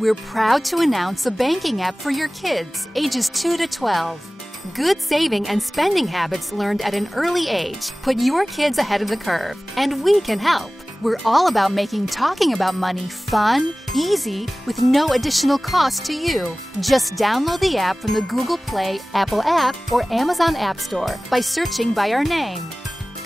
We're proud to announce a banking app for your kids ages 2 to 12. Good saving and spending habits learned at an early age put your kids ahead of the curve, and we can help. We're all about making talking about money fun, easy, with no additional cost to you. Just download the app from the Google Play, Apple App, or Amazon App Store by searching by our name.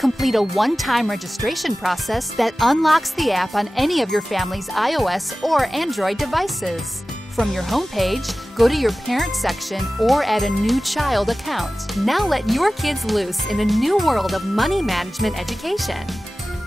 Complete a one time registration process that unlocks the app on any of your family's iOS or Android devices. From your homepage, go to your parent section or add a new child account. Now let your kids loose in a new world of money management education.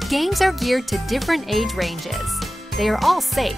Games are geared to different age ranges. They are all safe,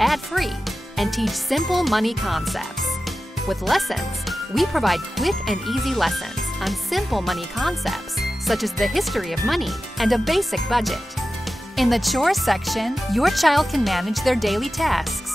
ad free, and teach simple money concepts. With lessons, we provide quick and easy lessons on simple money concepts, such as the history of money and a basic budget. In the chores section, your child can manage their daily tasks.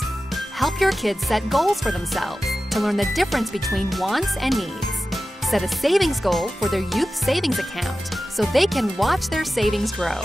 Help your kids set goals for themselves to learn the difference between wants and needs. Set a savings goal for their youth savings account so they can watch their savings grow.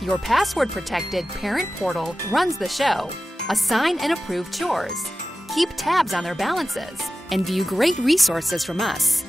Your password protected parent portal runs the show. Assign and approve chores. Keep tabs on their balances and view great resources from us.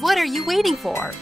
What are you waiting for?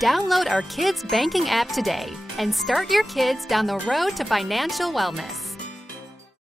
Download our kids' banking app today and start your kids down the road to financial wellness.